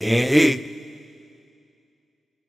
N.E.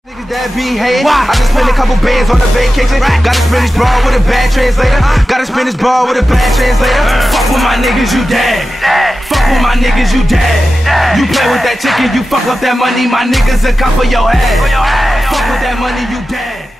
Niggas that be hating. Why? I just spent a couple bands on a vacation. Gotta spend this broad with a bad translator. Gotta spend this broad with a bad translator. Fuck with my niggas, you dead. Fuck with my niggas, you dead. You play with that chicken, you fuck up that money. My niggas will come for your head. Fuck with that money, you dead.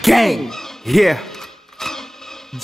Gang, yeah.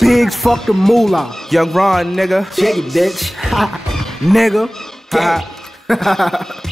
Biggs fuck the moolah. Young Ron, nigga. Check it, bitch. nigga.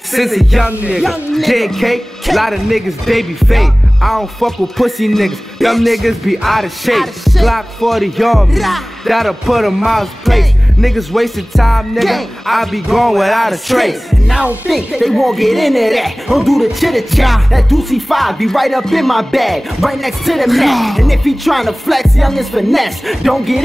Since a young nigga, dead cake, lot of niggas they be fake. I don't fuck with pussy niggas, them niggas be out of shape. Glock 40 on me, that'll put a mouse place. Niggas wasting time, nigga. I be gone without a trace. And I don't think they won't get into that. Don't do the chitter chat. That Deucey 5 be right up in my bag, right next to the mat. And if he tryna flex, young is finesse. Don't get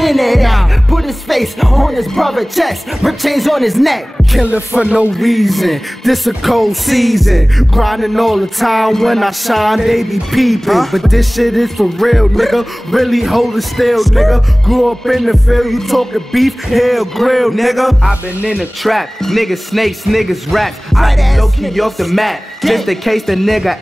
into that. Put his face on his brother chest, rip chains on his neck. Killing for no reason. This a cold season. Grinding all the time. When I shine, they be peeping. But this shit is for real, nigga. Really hold it still, nigga. Grew up in the field. You talking beef, hell grill, nigga. I been in the trap, niggas snakes, niggas rats. I Right be ass low key off the mat. Just in case the nigga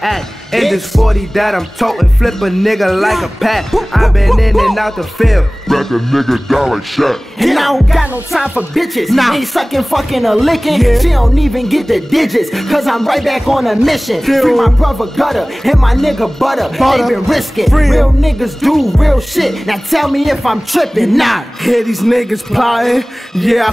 act. And this 40 that I'm toting, flip a nigga like a pack. I been in and out the field. Back a nigga down like Shaq. And I don't got no time for bitches. Nah. Ain't sucking, fucking, or licking. Yeah. She don't even get the digits. Cause I'm right back on a mission. Yeah. Free my brother Gutter and my nigga Butter. Butter. They been risking. Free. Real niggas do real shit. Now tell me if I'm tripping. Nah. Hear these niggas plotting, yeah, I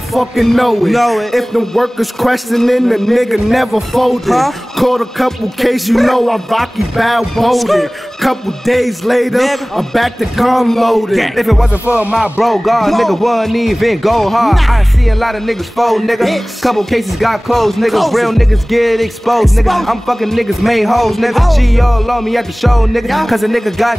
fucking know it. Know it. If the workers questioning, the nigga never folded. Huh? Caught a couple cases, you know I'm Rocky Balboa. Couple days later, Nigga. I'm back to gun loaded. If it wasn't for my bro, God, nigga wouldn't even go hard. Nah. I see a lot of niggas fold, nigga. Bitch. Couple cases got closed, nigga. Closed. Real niggas get exposed, nigga. I'm fucking niggas main hoes, nigga. G all on me at the show, nigga. Yeah. Cause a nigga got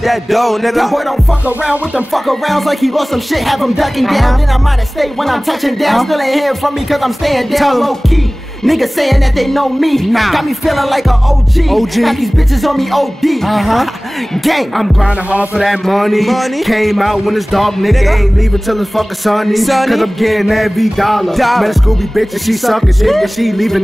that dough, That nigga. boy don't fuck around with them fuck arounds like he lost some shit, have him ducking down. Uh-huh. Then I might have stayed when I'm touching down. Uh-huh. Still ain't hearing from me cause I'm staying down Tell low key. Niggas saying that they know me. Nah. Got me feeling like a OG. OG. Got these bitches on me OD. Uh-huh. Gang. I'm grinding hard for that money. Money. Came out when it's dark, nigga. Nigga. Ain't leaving till it's fucking sunny. Sunny. Cause I'm getting every dollar. Dollar. Met a Scooby bitch and she sucking shit. And she leaving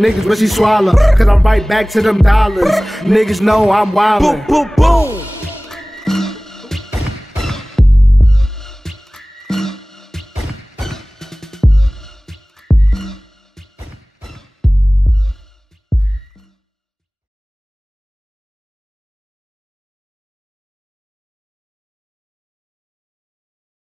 niggas when she swallow. Cause I'm right back to them dollars. Niggas know I'm wildin'. Boom, boom, boom.